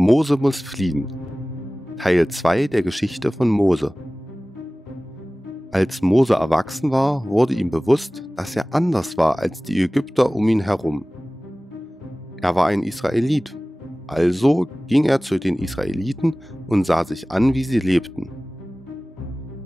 Mose muss fliehen. Teil 2 der Geschichte von Mose. Als Mose erwachsen war, wurde ihm bewusst, dass er anders war als die Ägypter um ihn herum. Er war ein Israelit, also ging er zu den Israeliten und sah sich an, wie sie lebten.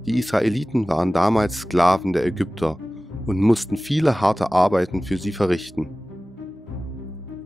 Die Israeliten waren damals Sklaven der Ägypter und mussten viele harte Arbeiten für sie verrichten.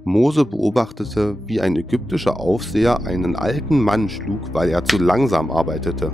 Mose beobachtete, wie ein ägyptischer Aufseher einen alten Mann schlug, weil er zu langsam arbeitete.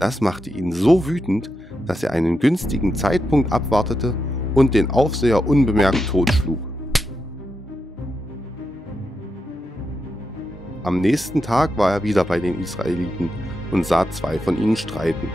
Das machte ihn so wütend, dass er einen günstigen Zeitpunkt abwartete und den Aufseher unbemerkt totschlug. Am nächsten Tag war er wieder bei den Israeliten und sah zwei von ihnen streiten.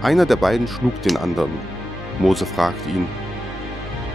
Einer der beiden schlug den anderen. Mose fragte ihn,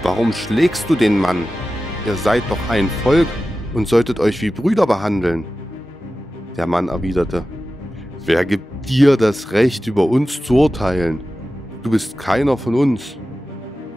Warum schlägst du den Mann? Ihr seid doch ein Volk und solltet euch wie Brüder behandeln. Der Mann erwiderte, Wer gibt dir das Recht, über uns zu urteilen? Du bist keiner von uns.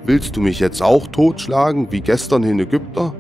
Willst du mich jetzt auch totschlagen, wie gestern in Ägypter?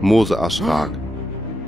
Mose erschrak.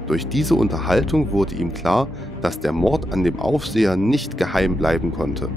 Durch diese Unterhaltung wurde ihm klar, dass der Mord an dem Aufseher nicht geheim bleiben konnte.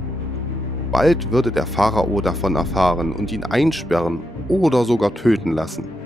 Bald würde der Pharao davon erfahren und ihn einsperren oder sogar töten lassen.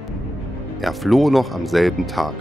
Er floh noch am selben Tag.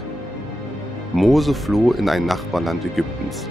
Mose floh in ein Nachbarland Ägyptens.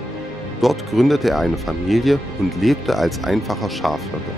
Dort gründete er eine Familie und lebte als einfacher Schafhirte.